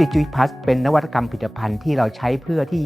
ติจุยพัสเป็นนวัตกรรมผลิตภัณฑ์ที่เราใช้เพื่อที่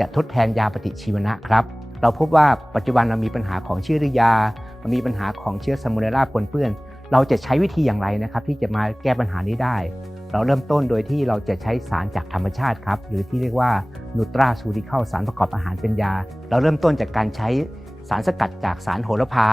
จะทดแทนยาปฏิชีวนะครับ เราพบว่าปัจจุบันเรามีปัญหาของเชื้อรยาเรามีปัญหาของเชื้อซามูเนลาปนเปื้อน เราจะใช้วิธีอย่างไรนะครับ ที่จะมาแก้ปัญหานี้ได้ เราเริ่มต้นโดยที่เราจะใช้สารจากธรรมชาติครับ หรือที่เรียกว่านูตราซูติเข้าสารประกอบอาหารเป็นยา เราเริ่มต้นจากการใช้สารสกัดจากสารโหระพา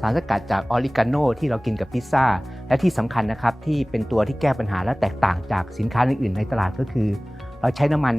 สารสกัดจากออริกาโนที่เรากินกับพิซซ่า และที่สำคัญนะครับที่เป็นตัวที่แก้ปัญหาและแตกต่างจากสินค้าอื่น ๆ ในตลาดก็คือ เราใช้น้ำมัน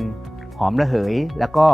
หอมระเหย แล้วก็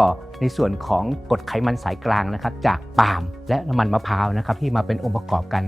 ในส่วนของกรดไขมันสายกลางนะครับ จากปาล์มและน้ำมันมะพร้าวนะครับ ที่มาเป็นองค์ประกอบกัน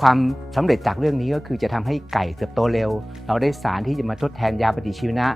ความสำเร็จจากเรื่องนี้ก็คือจะทำให้ไก่เติบโตเร็ว เราได้สารที่จะมาทดแทนยาปฏิชีวนะ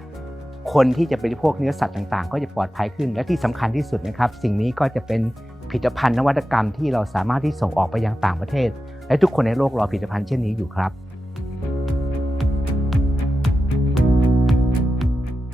คนที่จะบริโภคเนื้อสัตว์ต่างๆ ก็จะปลอดภัยขึ้น และที่สำคัญที่สุดนะครับ สิ่งนี้ก็จะเป็น ผลิตภัณฑ์นวัตกรรมที่เราสามารถที่ส่งออกไปยังต่างประเทศ และทุกคนในโลกรอผลิตภัณฑ์เช่นนี้อยู่ครับ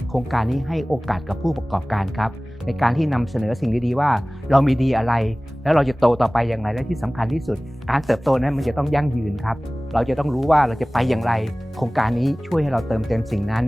โครงการนี้ให้โอกาสกับผู้ประกอบการครับ ในการที่นำเสนอสิ่งดีๆว่า เรามีดีอะไร แล้วเราจะโตต่อไปอย่างไรและที่สำคัญที่สุด การเติบโตนั้นมันจะต้องยั่งยืนครับ เราจะต้องรู้ว่าเราจะไปอย่างไร โครงการนี้ช่วยให้เราเติมเต็มสิ่งนั้น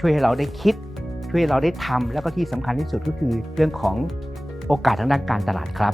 ช่วยให้เราได้คิด ช่วยให้เราได้ทำแล้วก็ที่สำคัญที่สุดก็คือเรื่องของ โอกาสทางด้านการตลาดครับ